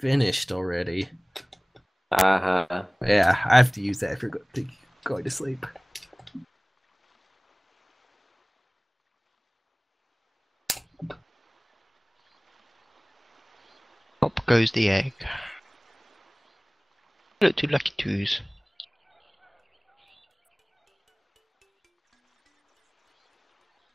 finished already. Uh-huh. Yeah, I have to use that if you're going to sleep. Up goes the egg. Look, two lucky twos.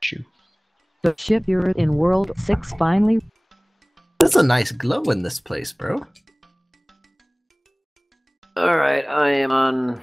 Shoo. The ship you're in World 6 finally There's a nice glow in this place, bro. All right, I am on.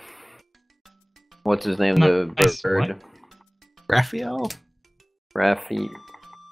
What's his name? No, The nice bird. Raphael? Raffi.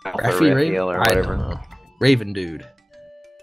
Alpha Raphi Raphael or I don't whatever. know. Raven dude.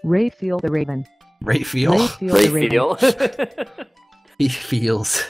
Raphael the Raven. Raphael. Raphael the Raphael. he feels.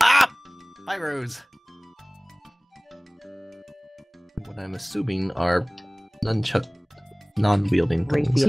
Ah! Pyros! What I'm assuming are nunchuck non wielding things.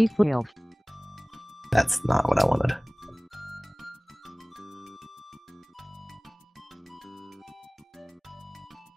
That's not what I wanted.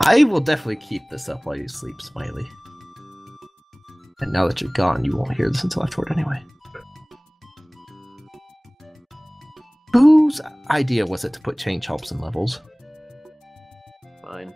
I will definitely keep this up while you sleep, Smiley. And now that you're gone, you won't hear this until afterward anyway. Whose idea was it to put chain chomps in levels? Mine.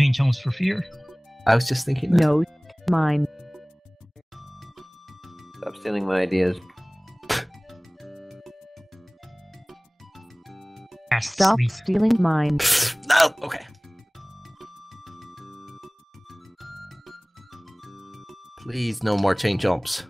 Chain chomps for fear. I was just thinking that. No, mine. Stop stealing my ideas. Stop sleep. stealing mine. No! Okay. Please, no more chain jumps.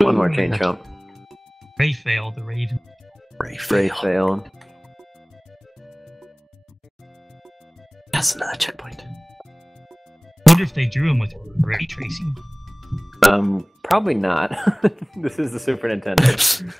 One more chain jump. Ray failed the Raven. Ray failed. That's another checkpoint. Wonder if they drew him with ray tracing. Um, probably not. this is the Super Nintendo.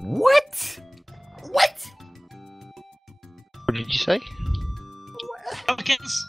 what? What? What did you say? Pelicans!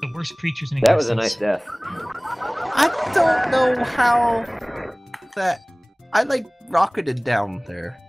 The worst creatures in existence. That was a nice death. I don't know how that. I like rocketed down there.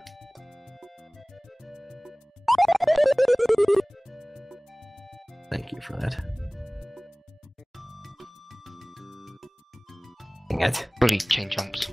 Dang chain jumps.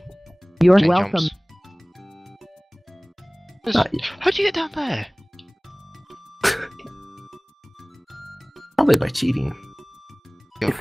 You're Chain welcome. jumps. Not. How'd you get down there? Probably by cheating.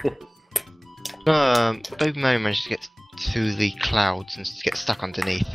Um, Baby Mario managed to get to the clouds and get stuck underneath.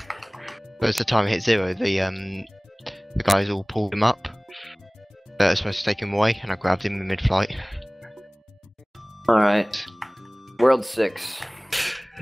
But as the time hit zero, the um, the guys all pulled him up. They were supposed to take him away, and I grabbed him in mid-flight. Alright. World 6.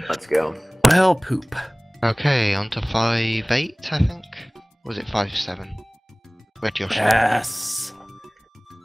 Let's go. Well, poop. Okay, on to five eight, I think. Was it five seven? Where'd your? Yes.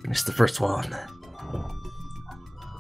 Missed the first one.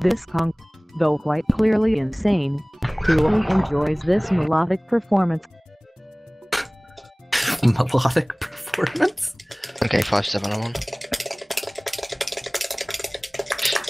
This conch, though quite clearly insane, truly enjoys this melodic performance. Melodic performance. Okay, five seven. I'm on.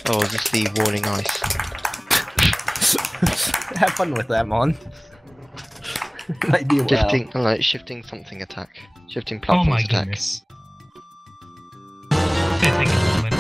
Oh, is this the warning ice? Have fun with that, Mon. Might be a while. Shifting, oh, like shifting something attack. Shifting Oh platforms my attack. goodness. It's gonna take a moment.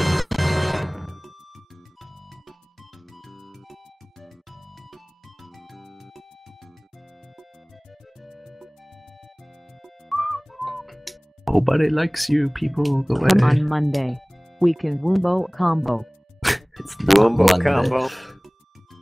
Nobody likes you, people. Go away. Come on Monday. Weekend Wombo combo. It's not Wombo Monday. combo.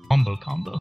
Combo combo.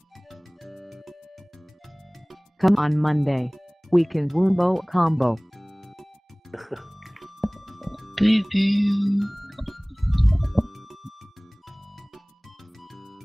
Come on Monday. Weekend Wombo combo.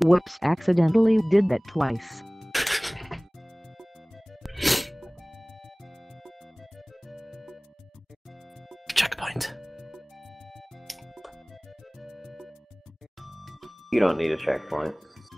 Whoops, accidentally did that twice. Checkpoint. You don't need a checkpoint.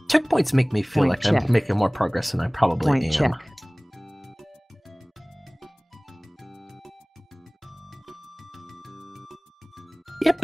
Checkpoints make me feel Point like check. I'm making more progress than I probably Point am. check.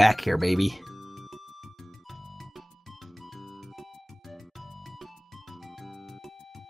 back here, baby.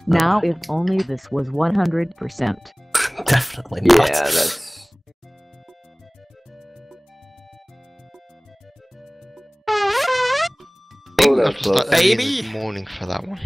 Now, if only this was 100%. Definitely not. Yeah, that's... Oh, that's baby! Morning for that one.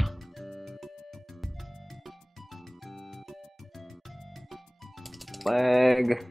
Lag.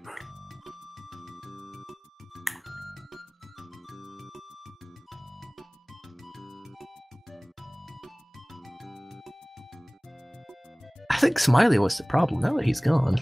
Smiley was the problem. Now that he's gone.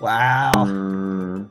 Wow. Mm,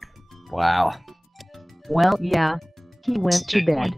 Wow. Well, yeah. He went to bed.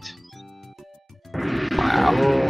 Checkpoint. Wow.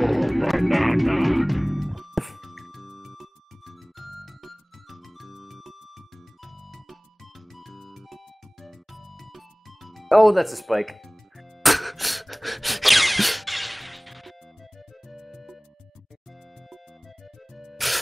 Oh, that's a spike.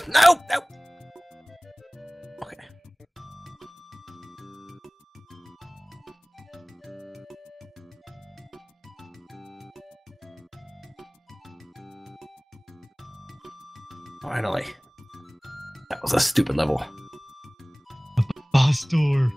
No, no. Okay. Finally. That was a stupid level. Boss door.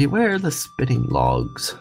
Beware the spinning logs.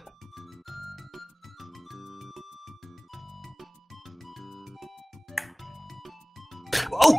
Oh!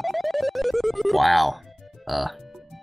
Wow. Uh,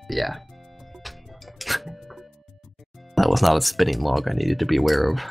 yeah. that was not a spinning log I needed to be aware of.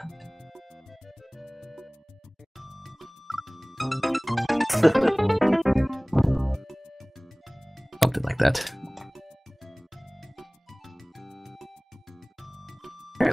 Something like that.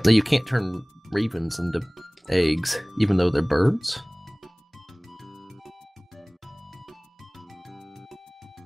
Apparently, you can't turn ravens into eggs, even though they're birds.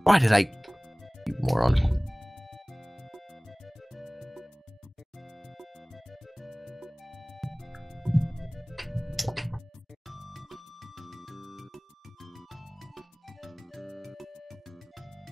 Why did I. You moron.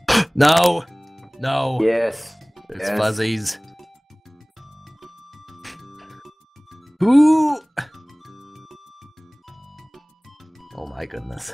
no! No! Yes. It's yes. fuzzies. Ooh! Oh my goodness.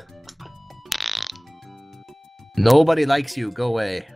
Nobody likes you. Go away.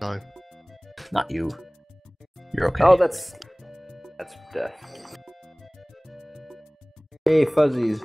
No. Not you. You're okay. Oh, that's that's death. Hey, fuzzies.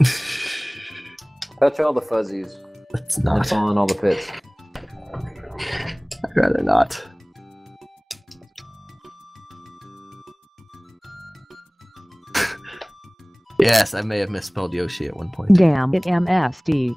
Touch all the fuzzies. That's Not not. fall in all the pits. I'd rather not. Yes, I may have misspelled Yoshi at one point. Damn it, MSD.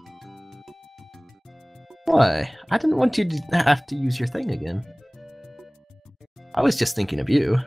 Why? I didn't want you to have to use your thing again. I was just thinking of you.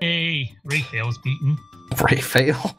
Hey, Ray fails beaten. Ray fail.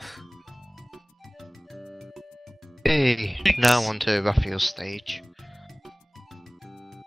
Hey, now on to Raphael's stage.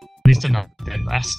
At least I'm not dead last.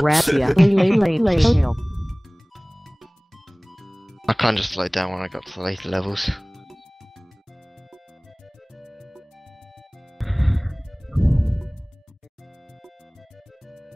Rapia. I can't just slow down when I got to the later levels.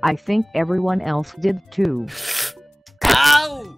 I think everyone else did too. Ow!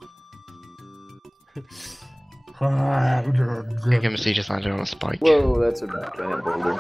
You can see just landed on a spike. Whoa, that's a giant boulder.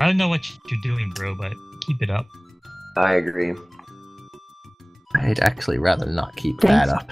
I don't know what you're doing, bro, but keep it up. I agree. I'd actually rather not keep Thanks. that up.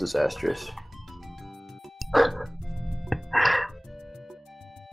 Disastrous.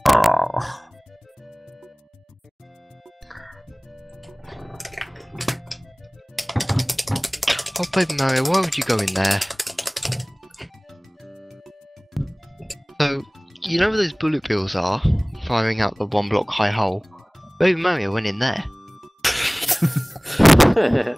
Oh. Oh, baby Mario, why would you go in there? So, you know where those bullet bills are? Firing out the one block high hole? Baby Mario went in there.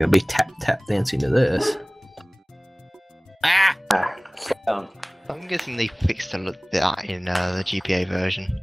Gonna be tap tap dancing to this. Ah! um, I'm guessing they fixed a lot that in uh, the GBA version.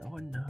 No one knows.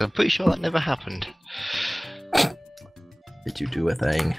I'm pretty sure that never happened. Did you do a thing?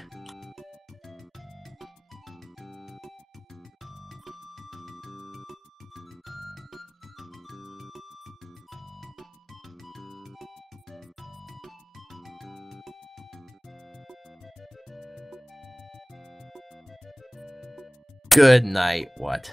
Good night, what?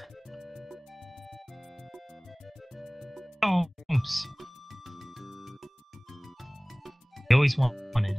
Oops. I always wanted.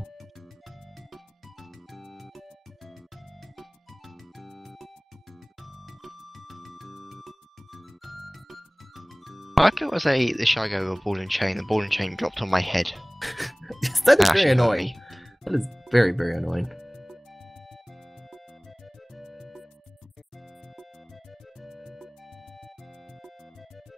I like it was I ate the shy guy with a ball and chain. The ball and chain dropped on my head. yes, that is Actually very annoying. me. That is very, very annoying.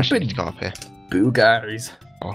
Stupid to go up here? boo guys. Oh.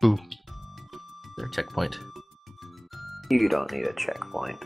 Boo. Their checkpoint. you don't need a checkpoint.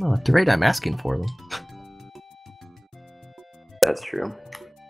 Oh, at the rate I'm asking for them. That's true.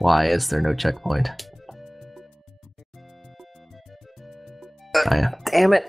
Why is there no checkpoint? Uh, oh, yeah. Damn it!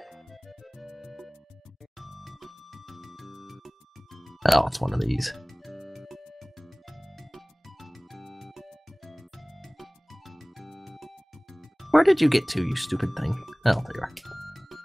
Oh, it's one of these. Did you get to, you stupid thing? Oh, there you are.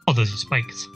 Oh, those are spikes.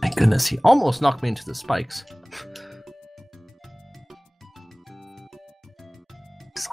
My goodness, he almost knocked me into the spikes.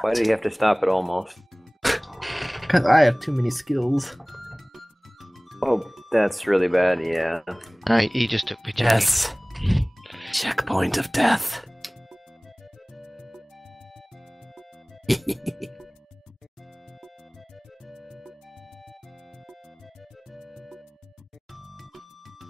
Why do you have to stop at almost? Because I have too many skills. Oh, that's really bad, yeah. Uh, he just took picture. Yes. Checkpoint of death.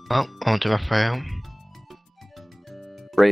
Well, on to Raphael. Ray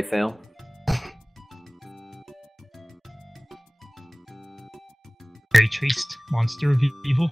traced monster of evil.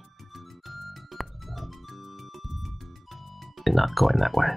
You're Not going that way.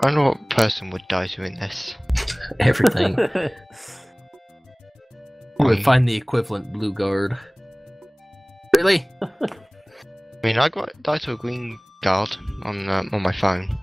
I don't know what person would die to in this. Everything. We would find the equivalent blue guard. Really? I mean, I got died to a green guard on um, on my phone,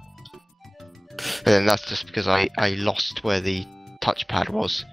but then that's just because I I lost where the touchpad was,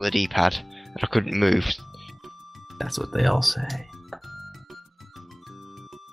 the D-pad, and I couldn't move. That's what they all say.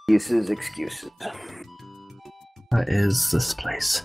Excuses, excuses. What is this place?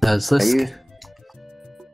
Does Are this? you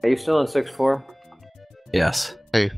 Are you still on six four? Yes. Hey.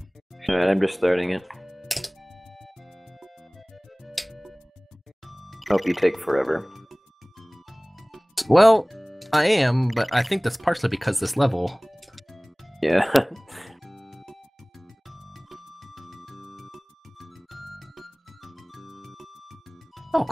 Alright, I'm just starting it. Hope you take forever. Well, I am, but I think that's partially because this level. Yeah.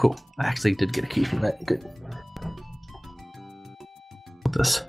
cool. I actually did get a key from that. Good. This.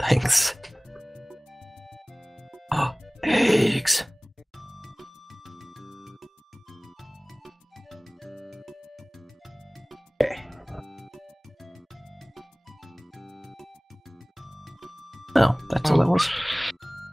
Thanks. Oh, eggs. Okay. Oh, that's all that was.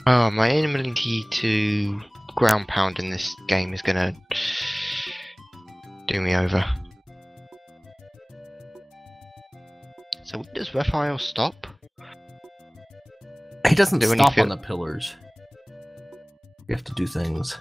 Oh, my inability to ground pound in this game is gonna do me over. So does Raphael stop? He doesn't Do stop on the pillars. You have to do things.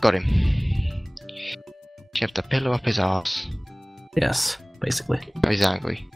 Got him. You have to pillow up his ass. Yes, basically. He's angry.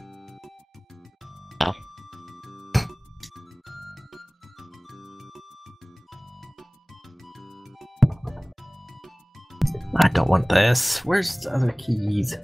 Want this. Where's the other keys?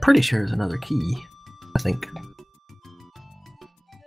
Pretty sure there's another key. I think.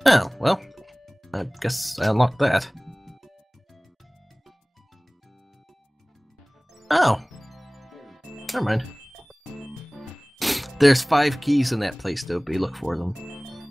Oh, well. I guess I unlocked that. Oh. Never mind. There's five keys in that place, Dopey. Look for them.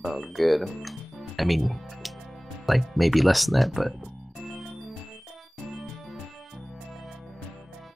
Oh, good. I mean, like maybe less than that, but.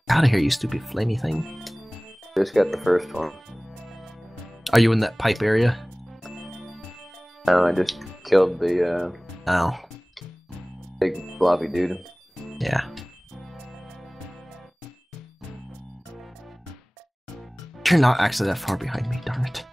Out of here, you stupid flamey thing. Just got the first one. Are you in that pipe area? No, I just killed the uh, Oh, big blobby dude. yeah. You're not actually that far behind me, darn it.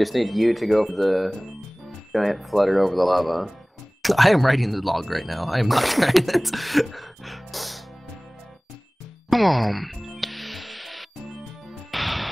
Just need you to go for the giant flutter over the lava. I am writing the log right now. I am not trying that. Come on.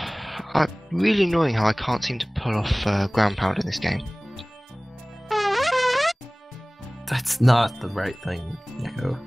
Uh, really annoying how I can't seem to pull off uh, ground pound in this game. That's not the right thing, Neko.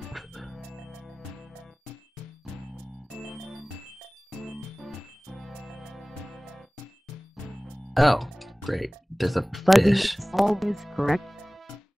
Oh, great. There's a Fuzzy fish. is always correct.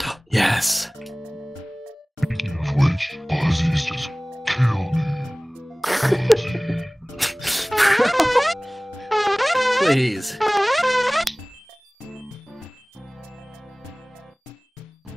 Yes. Speaking of which, just kill me. Please.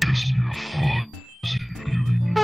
Kiss me a fuzzy feeling.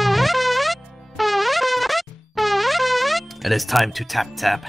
It is time to tap tap.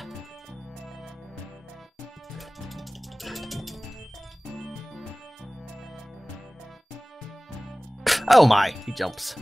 Oh my, he jumps.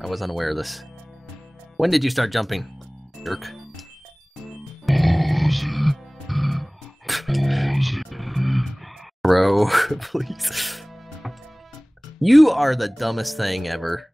I was unaware of this. When did you start jumping? Jerk. Ozzy. Ozzy. Bro, please. You are the dumbest thing ever.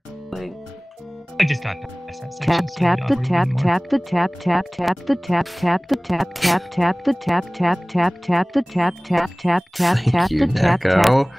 I just got past that Tap section. so tap the tap tap the tap tap tap the tap tap the tap tap tap the tap tap tap tap the tap tap tap tap tap the tap tap. Neko.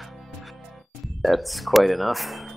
That's quite enough.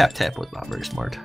Tap tap was not very smart.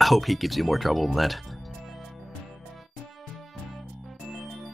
I hope he gives you more trouble than that.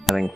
Having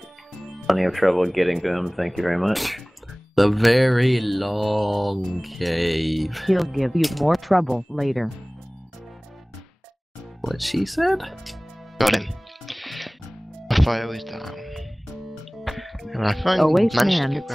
plenty of trouble getting to him. Thank you very much. The very long cave. He'll give you more trouble later. What she said? Got him. My fire is down. And I finally Always managed to get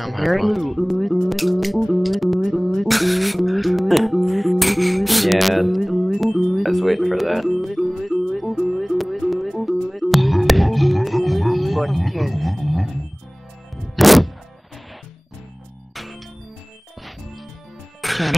Yeah. I was waiting for that.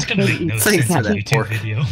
Gonna make no sense that YouTube video.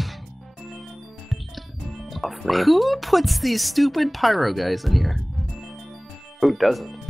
Who puts these stupid pyro guys in here? Who doesn't?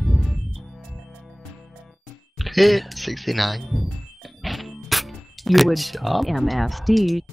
Hit 69. You Good would job. MSD.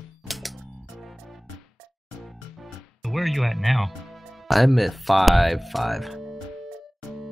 So where are you at now? I'm at five five.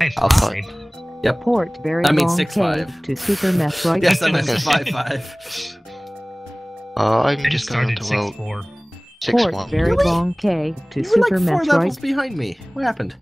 I have I'll five. Port very I mean long six K five. to Super Metroid. Yes, I'm at five five. Uh, I'm I just just going started to six world four. 6 Port 1. very Really? long K to You were like Super four levels Metroid. behind me. What happened?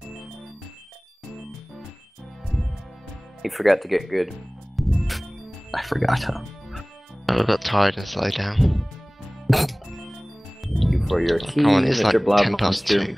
He forgot to get good. I forgot. Huh? I got tired and slowed down. You for your team, Come on, it's Mr. like Blob 10 past 2.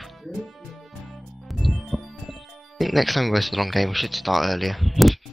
I think next time we go to the long game, we should start earlier.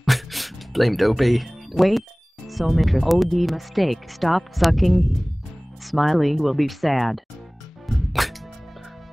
Blame Dopey. Wait, so Mitra OD mistake. Stop sucking. Smiley will be sad.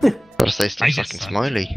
Gotta say, stop I sucking sucked. Smiley.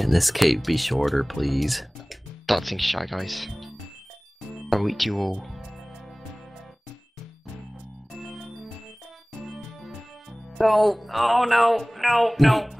Can this cave be shorter, please? Dancing shy guys. I'll eat you all. No! Oh no! No! No!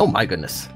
Oh my goodness.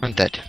I'm dead.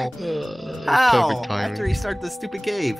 How? How? After he started the stupid cave.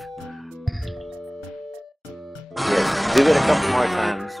yes, do it a couple more times.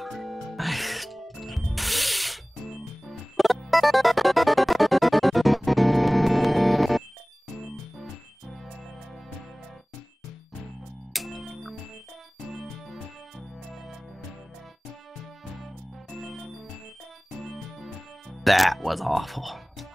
That was awful.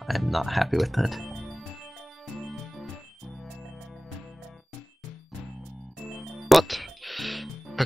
I'm not happy with that.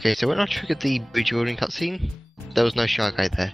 Okay, so when I triggered the bridge rolling cutscene, there was no shy guy there.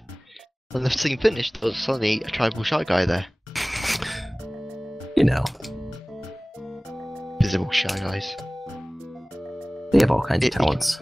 When the scene finished, there was suddenly a tribal shy guy there. You know, Visible shy guys. they have all kinds of It- it- talents.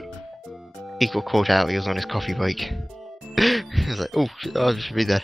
He got caught out, he was on his coffee break. he was like, oh, I should be there.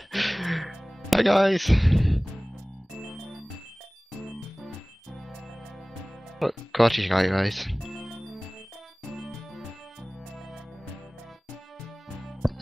Hi guys! What? Karate shy guys.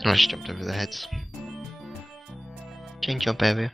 And I just jumped over their heads. Chain jump area.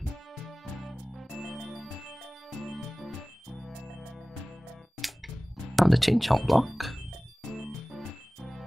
Found a chain chomp block.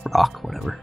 Rock, whatever.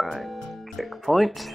Alright, checkpoint.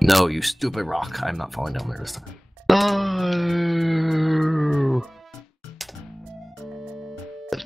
No, you stupid rock. I'm not falling down there this time. No!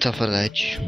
A ledge.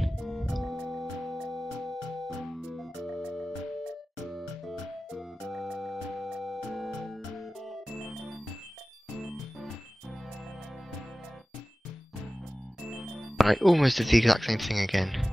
I almost did the exact same thing again.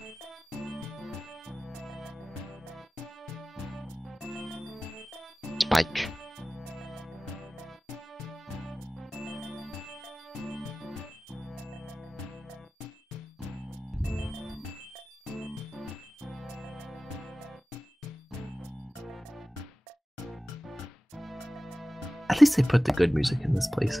At least they put the good music in this place.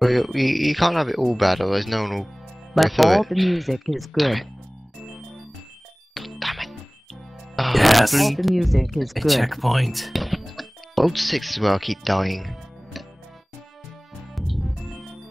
Well, you, you, you can't have it all bad, otherwise no one will. But all it. the music is good. God damn it! Oh, Yes. All the music is A good. checkpoint. Old six is where I keep dying.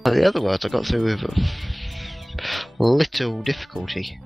But the other words I got through with little difficulty.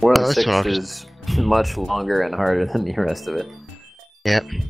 World Oh, this 6 one I'll is much longer and harder than the rest of it. Yep. Yeah,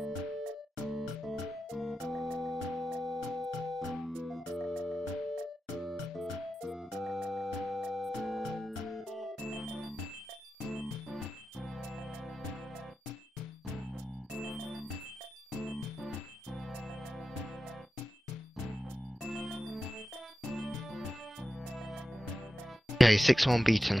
he's six one beaten.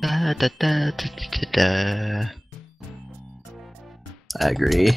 Da, da, da, da, da, da, da. I agree.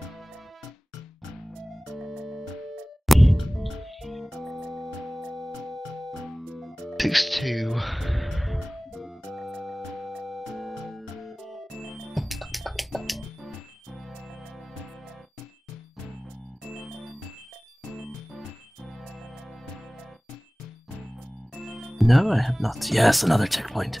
No, I have not. Yes, another checkpoint.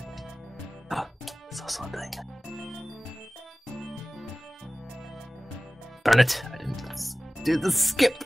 Ah, it's also a thing. Darn it! I didn't do the skip.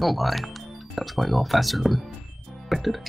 Oh my, that was going a little faster than expected.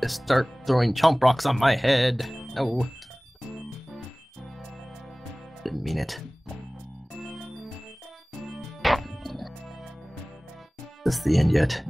Just start throwing chomp rocks on my head. No. Didn't mean it. Is This the end yet?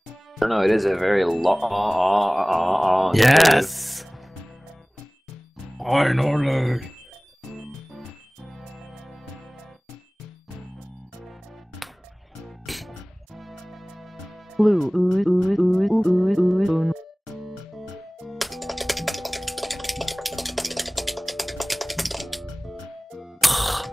I don't know. It is a very long. Yes. Finally. Blue ooh ooh ooh ooh ooh ooh.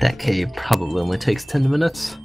That cave probably only takes 10 minutes.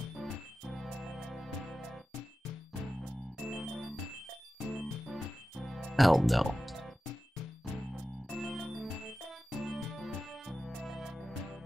Hell no.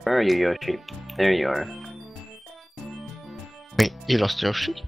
Where are you, Yoshi? There you are. Wait, you lost Yoshi?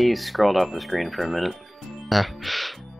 He scrolled off the screen for a minute. Ah. I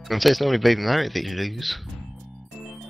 was gonna say it's normally Baby Mario that you lose.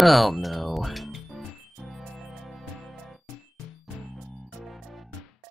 Oh no.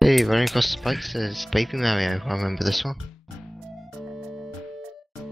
Hey, running across the spikes is Baby Mario. I remember this one.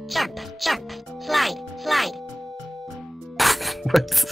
Jump, jump, slide, slide. What?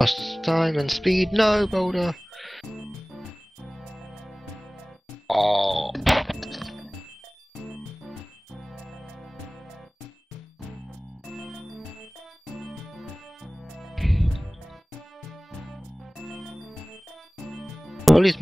Lost time and speed, no boulder.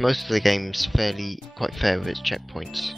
Most of the game's fairly quite fair with its checkpoints.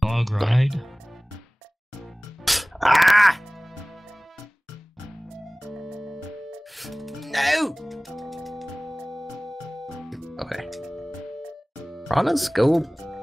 Dog ride. Ah! No! Okay. Piranhas go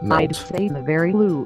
I'd say the very ooh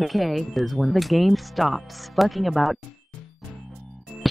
okay is when the game stops fucking about.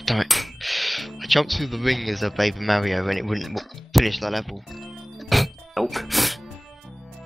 Damn it. I jumped through the ring as a Baby Mario and it wouldn't finish the level. Nope.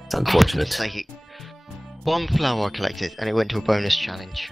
It's unfortunate. It's like one flower I collected and it went to a bonus challenge.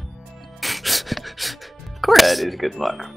of course. That is good luck.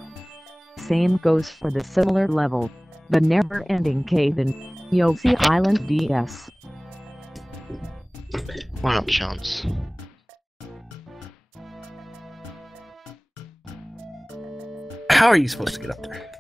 Same goes for the similar level, the never-ending cave in Yoshi Island DS. Why not chance? How are you supposed to get up there?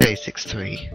Day 6-3.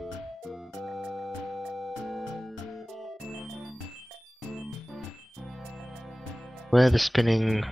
Where are the spinning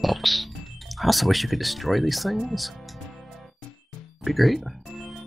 blocks? I also wish you could destroy these things. Be great.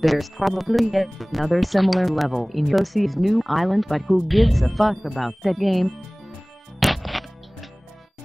There's probably yet another similar level in Yoshi's new island, but who gives a fuck about that game?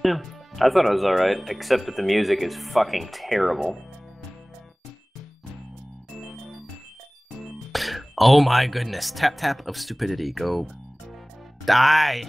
Yeah, I thought it was alright, except that the music is fucking terrible. Oh my goodness. Tap tap of stupidity. Go. Die!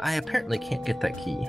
I apparently can't get that key.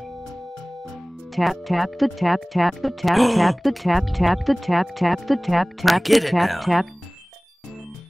Tap tap the tap tap the tap tap the tap tap the tap tap the tap tap the it tap now. tap.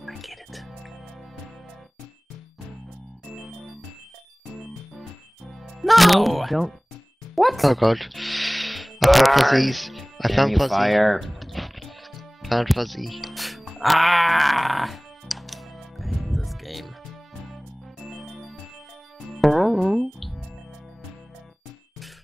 I get it. No! don't. What? Oh god. I found fuzzies. I found you, fuzzy. fire. Found fuzzy. Ah!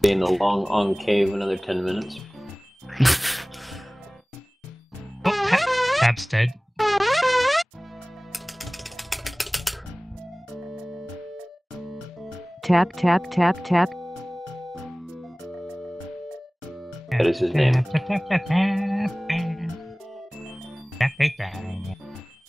Be in the long on cave another 10 minutes. Oh, Tap, dead. Tap tap tap tap. That is his name.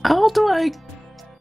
How do I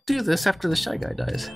do this after the shy guy dies?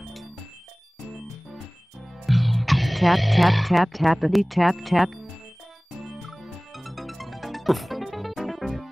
Tap tap tap tappity tap tap.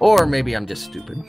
Or maybe I'm just stupid.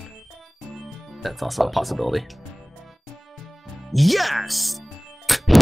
That's also a possibility. Yes!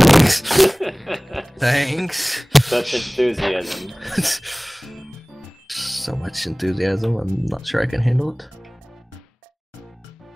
Thanks. Such enthusiasm. so much enthusiasm, I'm not sure I can handle it.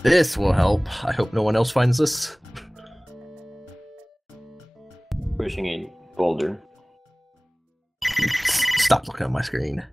This will help. I hope no one else finds this. Pushing a boulder. Stop looking at my screen.